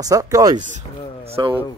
What's up, guys? Uh, so,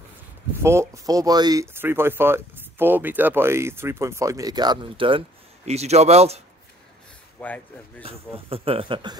four four by three by five, four meter by three point five meter garden done. Easy job, Eld. Wet and miserable.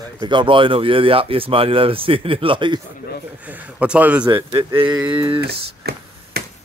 they got Ryan over here, the happiest man you'll ever see in your life. what time is it? It is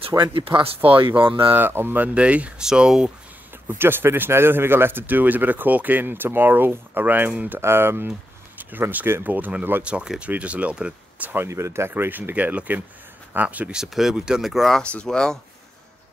twenty past five on uh, on Monday. So we've just finished now. The only thing we've got left to do is a bit of caulking tomorrow around. Um, just around the skirting board and around the light sockets. Really, just a little bit of tiny bit of decoration to get it looking absolutely superb. We've done the grass as well,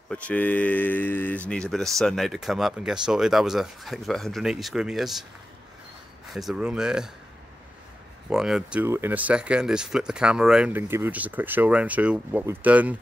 which is needs a bit of sun now to come up and get sorted. That was a, I think it was about 180 square meters. There's the room there. What I'm going to do in a second is flip the camera around and give you just a quick show around, show you what we've done.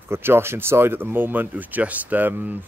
We've got Josh inside at the moment, who's just um,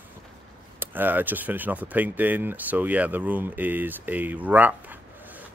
uh, just finishing off the painting. So yeah, the room is a wrap.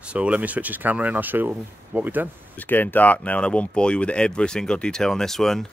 So let me switch this camera in, I'll show you what we've done. It's getting dark now and I won't bore you with every single detail on this one.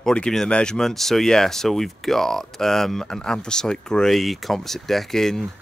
I've already given you the measurements. So yeah, so we've got um, an anthracite grey composite decking.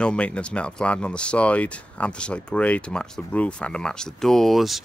No maintenance metal cladding on the side. Anthracite grey to match the roof and to match the doors.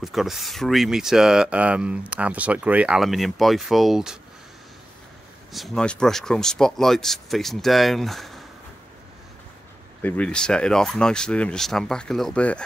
We've got a three metre um, anthracite grey aluminium bifold. Some nice brush chrome spotlights facing down. They really set it off nicely. Let me just stand back a little bit.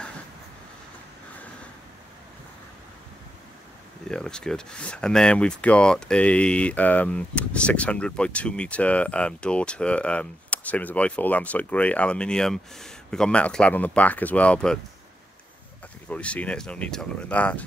Yeah, looks good. And then we've got a um, 600 by 2 meter um, door to um, same as the bifold, anthracite grey aluminium. We've got metal clad on the back as well, but I think you've already seen it. There's no need to in that.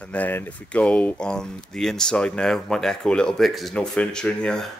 And then if we go on the inside now, might echo a little bit because there's no furniture in here.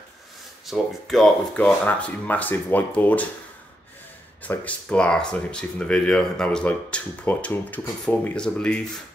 So what we've got, we've got an absolutely massive whiteboard it's like it's glass, I think you can see from the video, and that was like 2.2, 2.4 meters, I believe.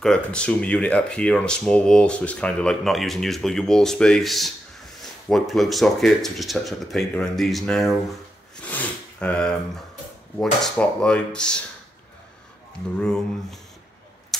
Got a consumer unit up here on a small wall, so it's kind of like not using usable your wall space. White plug sockets, we'll just touch up the paint around these now. Um, white spotlights in the room.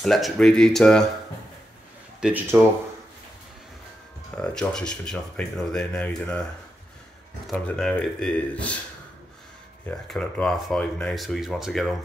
Electric radiator, digital. Uh, Josh is finishing off the painting over there now. He's in a, what time is it now? It is yeah, coming up to R5 now, so he's wants to get on.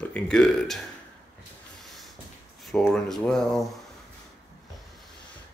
Looking good. Flooring as well.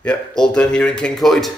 Yep, all done here in Cyncoed.